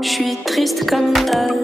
Je suis triste comme d'hab.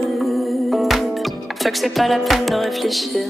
Fait que c'est pas la peine de réfléchir.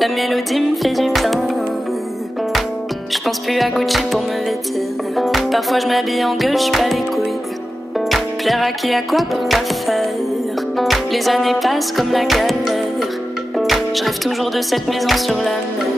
La mélodie me fait du bien. Je pense plus à Gucci pour me vêtir. Parfois je m'habille en gueule, je pas les couilles. Plaire à qui, à quoi, pour pas faire? Les années passent comme la galère. Je rêve toujours de cette maison sur la mer.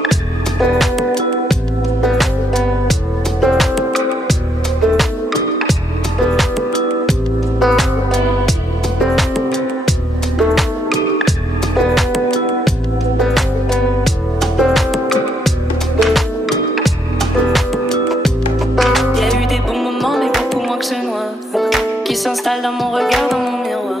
Dans mon regard, dans mon miroir.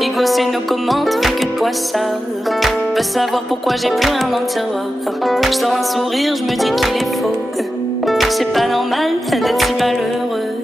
Ego nos commandes, fait de poissard Pas savoir pourquoi j'ai plus rien dans le tiroir. Je sors un sourire, je me dis qu'il est faux. C'est pas normal d'être si malheureux.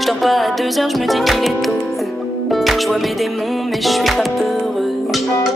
Je dors pas à deux heures, je me dis qu'il est tôt. Je vois mes démons, mais je suis pas peureux.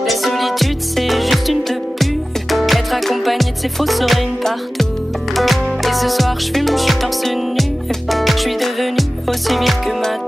La solitude c'est juste une te pue Être accompagné de ses fausses serait une partout. Et ce soir je fume, je suis torse nu. Je suis devenu aussi vite que ma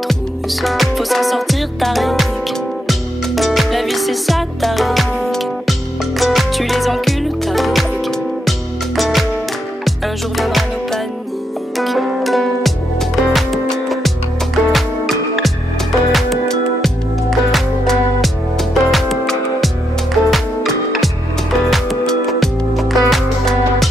Un jour viendra nos paniques.